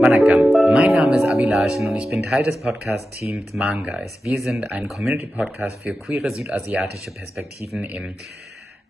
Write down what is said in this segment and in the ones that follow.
Vanakkam, mein Name ist Abilashin und ich bin Teil des Podcast-Teams Manguys. Wir sind ein Community-Podcast für queere südasiatische Perspektiven im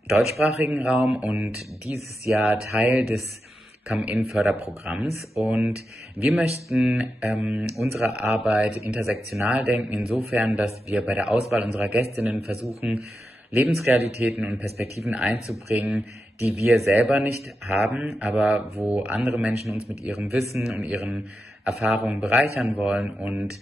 deutschsprachigen Raum und dieses Jahr Teil des Come-In-Förderprogramms. Und wir möchten ähm, unsere Arbeit intersektional denken, insofern, dass wir bei der Auswahl unserer Gästinnen versuchen, Lebensrealitäten und Perspektiven einzubringen, die wir selber nicht haben, aber wo andere Menschen uns mit ihrem Wissen und ihren Erfahrungen bereichern wollen. Und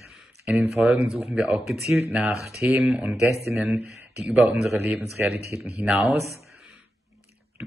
in den Folgen suchen wir auch gezielt nach Themen und Gästinnen, die über unsere Lebensrealitäten hinaus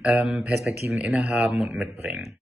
ähm, Perspektiven innehaben und mitbringen.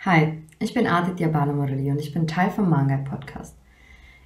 Hi, ich bin Aditya Balamurali und ich bin Teil vom Manga Podcast.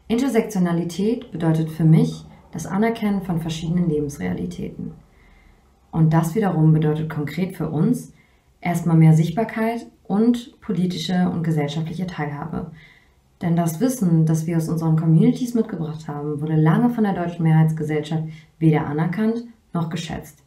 Intersektionalität bedeutet für mich das Anerkennen von verschiedenen Lebensrealitäten. Und das wiederum bedeutet konkret für uns erstmal mehr Sichtbarkeit und politische und gesellschaftliche Teilhabe. Denn das Wissen, das wir aus unseren Communities mitgebracht haben, wurde lange von der deutschen Mehrheitsgesellschaft weder anerkannt noch geschätzt.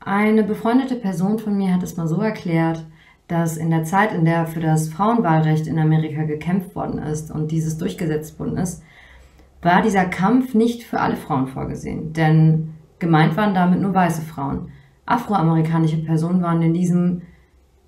Eine befreundete Person von mir hat es mal so erklärt, dass in der Zeit, in der für das Frauenwahlrecht in Amerika gekämpft worden ist und dieses durchgesetzt worden ist, war dieser Kampf nicht für alle Frauen vorgesehen. Denn gemeint waren damit nur weiße Frauen. Afroamerikanische Personen waren in diesem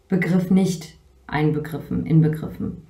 Begriff nicht einbegriffen, inbegriffen.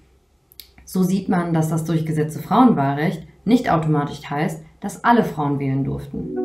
So sieht man, dass das durchgesetzte Frauenwahlrecht nicht automatisch heißt, dass alle Frauen wählen durften.